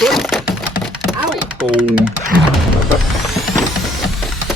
ชุดเอาโอ้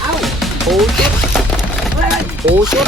เอ้าโอ้ชุดเฮ้ยโอ้ชุด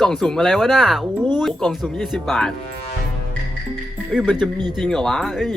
กล่องสุ่มอะไรวะน่ะอู้กล่องสุ่ม 20 บาท เอ้ยมันจะมีจริงเหรอวะ เอ้ย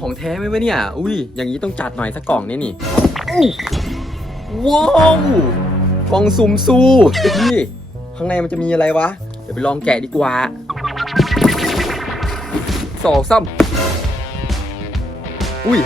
ของแท้ไหมวะเนี่ย อุ้ย อย่างนี้ต้องจัดหน่อยสักกล่องนี่นี่ว้าวกล่องสุ่มซูนี่ข้างในมันจะมีอะไรวะ เดี๋ยวไปลองแกะดีกว่า สองซ้ำอุ้ย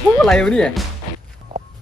โอ้อะไรวะเนี่ย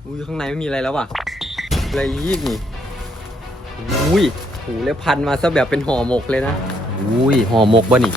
อุ้ยข้างในไม่มีอะไรแล้วว่ะ อะไรยีกนี่อุ้ยโหแล้วพันมาซะแบบเป็นห่อหมกเลยนะ อุ้ยห่อหมกบ่นี่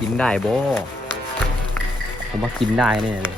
กินได้บ่ผมว่ากินได้แน่เลย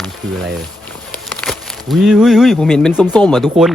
มันคืออะไรเลยอุ้ยอุ้ยอุ้ยผมเห็นเป็นส้มๆอะทุกคน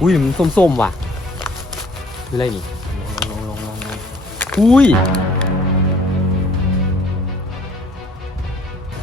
อุ้ยมันส้มๆว่ะคืออะไรนี่ องอุ้ย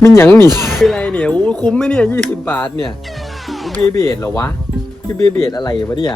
มันหยังนี่ คืออะไรเนี่ยโอ้คุ้มไหมเนี่ยยี่สิบบาทเนี่ยเบเบดเหรอวะคือเบเบดอะไรวะเนี่ย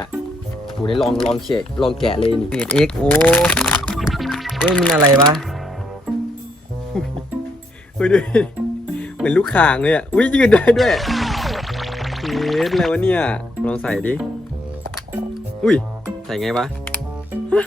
โหได้ลองลองเช็คลองแกะเลยนี่เบดเอ็กโอ้เฮ้ยมันอะไรวะเฮ้ยดูดิเหมือนลูกข่างเลยอะอุ้ยยืนได้ด้วยเฮ็ดอะไรวะเนี่ย ลองใส่ดิ อุ้ย ใส่ไงวะฮะ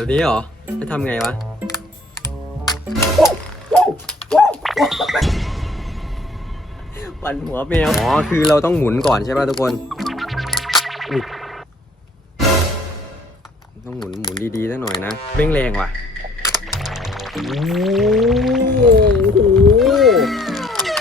แบบนี้เหรอจะทำไงวะ ปั่นหัวแมว อ๋อ คือเราต้องหมุนก่อนใช่ป่ะทุกคนอุ๊ยต้องหมุนหมุนดีๆสักหน่อยนะเร่งแรงว่ะ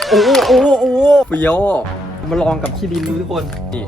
โอ้โห โอ้โห โอ้โหโอ้โหเฟี้ยวมาลองกับขี้ดินดูทุกคน นี่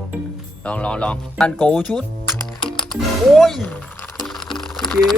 ลองลองลองอันโกชุด โอ้ย เก๋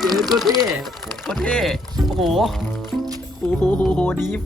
เก๋โคตรเท่โคตรเท่โอ้โหโอ้โหโหโหดีฟ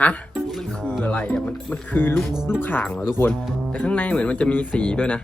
ฮะมันคืออะไรอะมันมันคือลูกลูกข่างเหรอทุกคน แต่ข้างในเหมือนมันจะมีสีด้วยนะ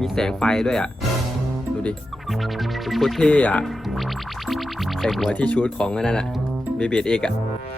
มีแสงไฟด้วยอะ ดูดิโคตรเท่อะ ใส่หัวที่ชูดของอันนั่นอะเบเบดเอกอะ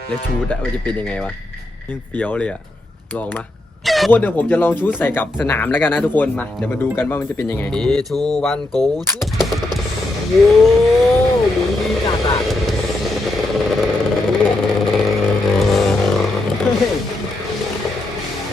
แล้วชูดอะมันจะเป็นยังไงวะยังเฟี้ยวเลยอะ ลองมาทุกคนเดี๋ยวผมจะลองชูดใส่กับสนามแล้วกันนะทุกคนมาเดี๋ยวมาดูกันว่ามันจะเป็นยังไงดีทูวันโกชูดโว้หมุนดีจัดอะเฮ้ย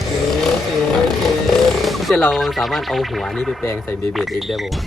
เก๋เก๋เก๋จะเราสามารถเอาหัวนี่ไปแปลงใส่เบเบดเองได้ป่าวะ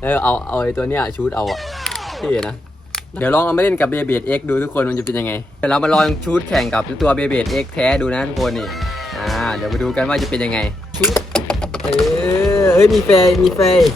แล้วเอาเอาไอ้ตัวเนี้ยชูดเอาอะเท่นะ เดี๋ยวลองเอามาเล่นกับเบเบดเอ็กดูทุกคนมันจะเป็นยังไง เดี๋ยวเรามาลองชูดแข่งกับตัวเบเบดเอ็กแท้ดูนะทุกคนนี่ อ่า เดี๋ยวมาดูกันว่าจะเป็นยังไง ชุด เออเฮ้ยมีเฟย์มีเฟย์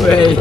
เฟย์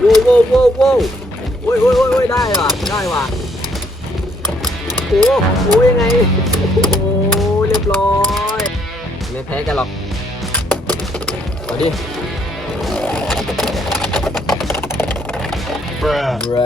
โว้วโว้วโว้วโว้โอ้ยโอ้ยโอ้ยได้ว่ะได้ว่ะโอ้โหยังไง โอ้เรียบร้อยไม่แพ้กันหรอกเอาดิ Bruh. แร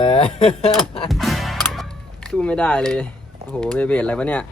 สู้ไม่ได้เลย โอ้โหเบเบดอะไรวะเนี่ย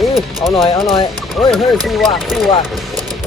อื้อเอาหน่อย เอาหน่อย เฮ้ยเฮ้ยสู้ว่ะ สู้ว่ะ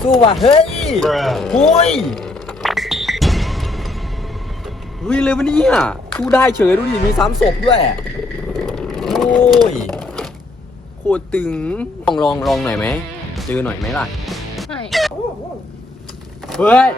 สู้ว่ะ เฮ้ย Bruh. หุยเฮ้ยเลยวะเนี่ยสู้ได้เฉยดูดิมีสามศพด้วย โอ้ย โคตรตึง ลองลองลองหน่อยไหม เจอหน่อยไหมล่ะ ไม่ เฮ้ย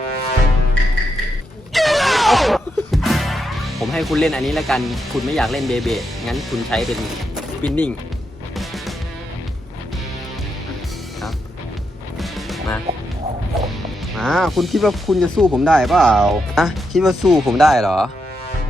ผมให้คุณเล่นอันนี้แล้วกัน คุณไม่อยากเล่นเบเบงั้นคุณใช้เป็นสปินนิ่งครับมามาคุณคิดว่าคุณจะสู้ผมได้เปล่าอะคิดว่าสู้ผมได้เหรอ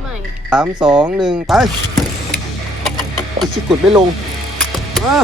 ไม่สามสองหนึ่งไปไอชิกดไม่ลงมา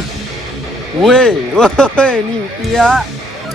เว้ยเว้ยนิ่งเปียะ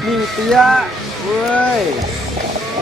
นิ่งเปียะเว้ย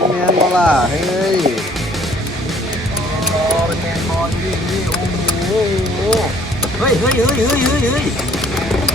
แมนบอล่ะเฮ้ยเป็น แมนบอลนี่นี่โอ้โหเฮ้ยเฮ้ยเฮ้ยเฮ้ยเฮ้ยเฮ้ย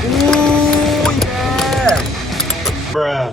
โอ้ยแม่ Bruh.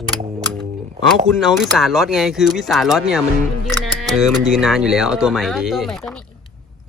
เอาคุณเอาวิสาล็อตไงคือวิสาล็อตเนี่ยมันมันยืนนานเออมันยืนนานอยู่แล้วเอาตัวใหม่ดิตัวใหม่ก็นี่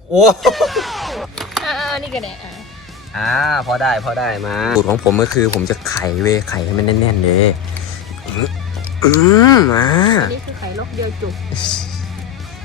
โอ้อ่านี่ก็ได้อ่าอ่าพอได้พอได้มาสูตรของผมก็คือผมจะไข่เวยไข่ให้มันแน่นๆเลยอืมมาอันนี้คือไข่ลกเดียวจุก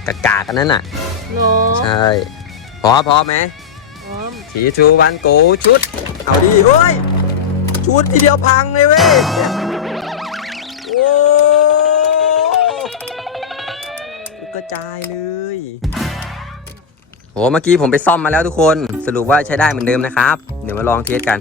กากากันนั่นน่ะโนใช่พอพอไหมพร้อมทีทูวันโกชุด เอาดีเฮ้ย ชุดทีเดียวพังเลยเว้ย โอ้กระจายเลยโหเมื่อกี้ผมไปซ่อมมาแล้วทุกคน สรุปว่าใช้ได้เหมือนเดิมนะครับ เดี๋ยวมาลองเทสกัน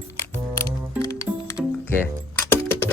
โอเค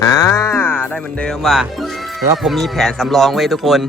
อ่า ได้เหมือนเดิมว่ะแต่ว่าผมมีแผนสำรองไว้ทุกคน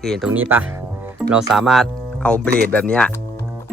เห็นตรงนี้ปะ เราสามารถเอาเบลดแบบเนี้ย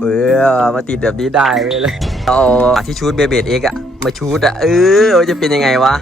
เออมาติดแบบนี้ได้เว้ยเลยเอาที่ชูดเบเบดเอ็กอะมาชูดอะเออมันจะเป็นยังไงวะ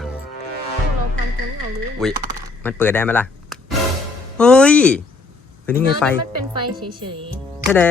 เราพังตรงนี้ออกเลยอุ้ยมันเปิดได้ไหมล่ะ เฮ้ยเฮ้ยนี่ไงไฟมันเป็นไฟเฉยแค่แด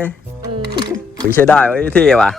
ๆเอออุ้ยใช้ได้เว้ยเท่ว่ะ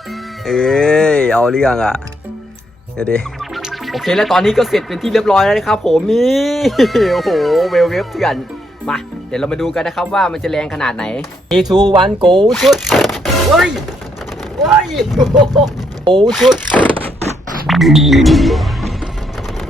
เอ้ยเอาเรื่องอะเดี๋ยวดิโอเค แล้วตอนนี้ก็เสร็จเป็นที่เรียบร้อยแล้วนะครับผมนี่โอ้โหเวลเวฟเถื่อนมาเดี๋ยวเรามาดูกันนะครับว่ามันจะแรงขนาดไหน3 2 1 go ชุดเฮ้ยเฮ้ยโอ้ชุด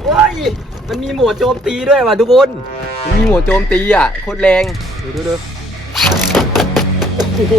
เฮ้ยมันมีโหมดโจมตีด้วยว่ะทุกคนมันมีโหมดโจมตีอะโคตรแรงดูดูดูโอ้โห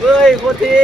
เฮ้ยโคตรเท่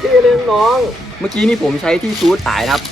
เท่เลยน้อง เมื่อกี้นี่ผมใช้ที่ชูดสายนะครับ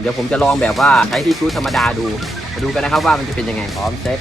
เดี๋ยวผมจะลองแบบว่าใช้ที่ชูดธรรมดาดู มาดูกันนะครับว่ามันจะเป็นยังไงพร้อมเซ็ต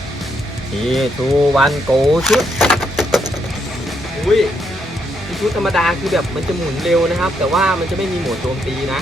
ทีทูวันโกชุด อุ้ยชุดธรรมดาคือแบบมันจะหมุนเร็วนะครับ แต่ว่ามันจะไม่มีโหมดโจมตีนะ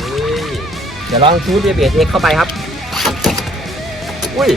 อุ้ยเดี๋ยวลองชูดเบเบดเอ็กเข้าไปครับ อุ้ย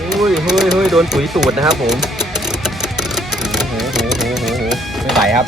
อุ้ยเฮ้ยเฮ้ยโดนปุ๋ยตูดนะครับผมโอ้โหโหโหโหโหไม่ไหวครับ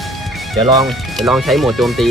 เดี๋ยวลองเดี๋ยวลองใช้โหมดโจมตี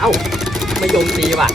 เอ้า ไม่โจมตีว่ะ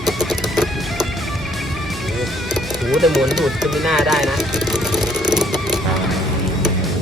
หแต่หมุนสุดจะไม่น่าได้นะ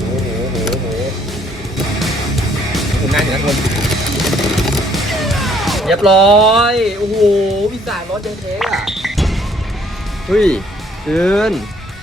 โอ้โหโหโหผมน่าถึงนะทุกคนเรียบร้อย โอ้โหวิสารรถยังเทอะเฮ้ยเกิน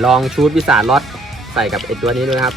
ลองชูดวิสารรถใส่กับไอตัวนี้ด้วยครับ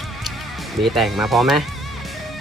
ดีแต่งมาพร้อมไหม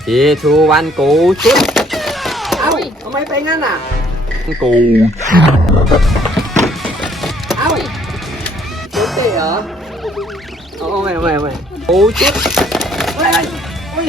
ทีทูวันโกชุดเอ้าทำไมไปงั้นอะกเอ้า โดนเตะเหรอ เอาเอาใหม่เอาใหม่เอาใหม่โอ้ชุดเฮ้ยเฮ้ย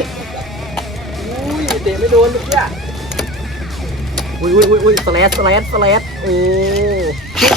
อุ้ยเตะไม่โดนเมื่อกี้อะอุ้ยอุ้ยอุ้ยอุ้ยสแลสสแลสสแลสโอ้ชุด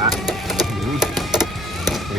อะอืม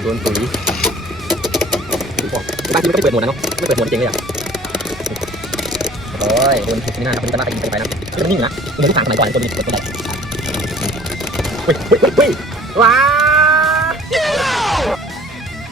โดนตุ๋ยตุ๋ยบอกบ้านที่ไม่ได้เปิดโหมดนะเนาะไม่เปิดโหมดเจ๋งเลยอะโอ้ยโดนชุดนี่หน้าครับเป็นตาตายิงไปนะมันนิ่งนะเหมือนที่ผ่านสมัยก่อนตัวนี้ตัวใหญ่เฮ้ยเฮ้ยเฮ้ยว้า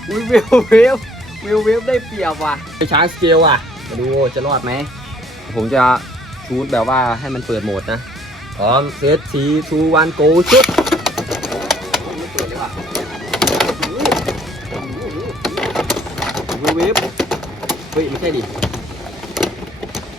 อุ้ยเวลเวลเวลเวลได้เปรียบว่ะไปช้างสเกลอะมาดูจะรอดไหม ผมจะชูดแบบว่าให้มันเปิดโหมดนะพร้อมเซตทีทูวันโกชุดไม่เปิดเลยว่ะวลเวเฮ้ยไม่ใช่ดิ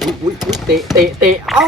อุ้ยอุ้ยอุ้ยเตะเตะเตะเอ้า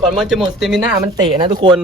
ก่อนมันจะหมดสเตมิน่ามันเตะนะทุกคน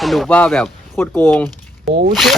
สรุปว่าแบบโคตรโกง โอ้เชื่อ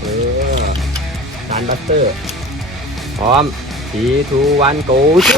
เออการบัสเตอร์ พร้อมทีทูวันโกชุ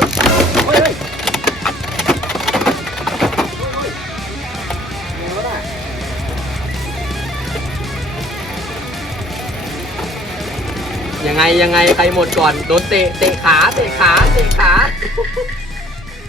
ยังไงยังไงใครหมดก่อนโดนเตะเตะขาเตะขาเตะขา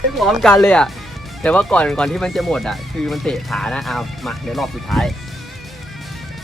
ไม่พร้อมกันเลยอะแต่ว่าก่อนก่อนที่มันจะหมดอะ คือมันเตะขานะเอามาเดี๋ยวรอบสุดท้าย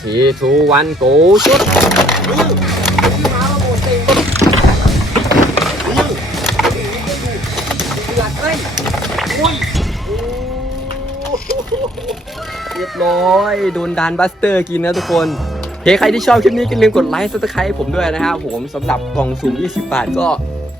ทีทูวันโกชุดมาโหมดเตะเดือดเอ้ยอุ้ยโอ้เรียบร้อยโดนดานบัสเตอร์กินนะทุกคนโอเคใครที่ชอบคลิปนี้ก็อย่าลืมกดไลค์ซับสไครต์ผมด้วยนะครับผมสำหรับกล่องสุ่ม20 บาทก็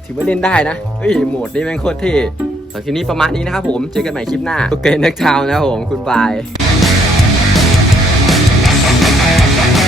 ถือว่าเล่นได้นะเฮ้ยโหมดนี้แม่งโคตรเท่สำหรับคลิปนี้ประมาณนี้นะครับผม เจอกันใหม่คลิปหน้า โอเคนักทาวนะครับผม คุณบาย Música